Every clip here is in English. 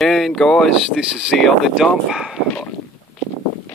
And guys, this is the other dump.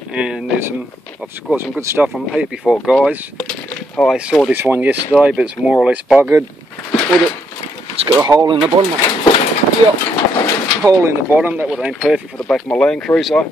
And there's some, I've got some good stuff from here before guys. I saw this one yesterday, but it's more or less buggered. Look at, it's got a hole in the bottom. Yep, hole in the bottom. That would have been perfect for the back of my Land Cruiser.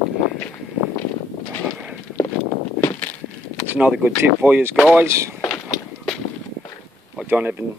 It's another good tip for you guys. I don't even,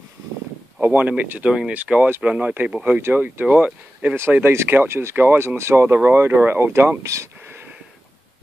I won't admit to doing this guys, but I know people who do do it. Ever see these couches guys on the side of the road or at old dumps?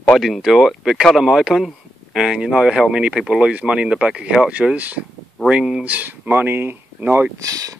I didn't do it, but cut them open and you know how many people lose money in the back of couches. Rings, money, notes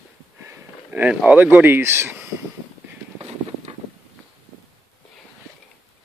and other goodies.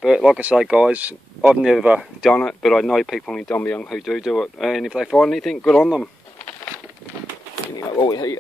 But like I say guys, I've never done it, but I know people in Dumbleyung who do do it. And if they find anything, good on them. We're here.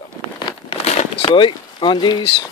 See, undies,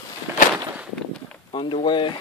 underwear.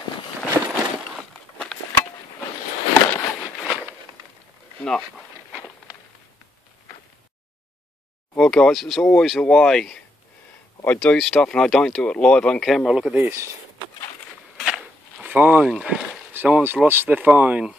No. Well guys, it's always a way. I do stuff and I don't do it live on camera. Look at this. Phone. Someone's lost their phone.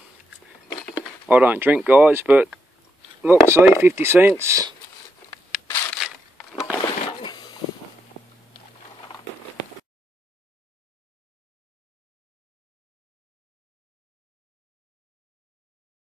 I don't drink guys, but look, see, 50 cents.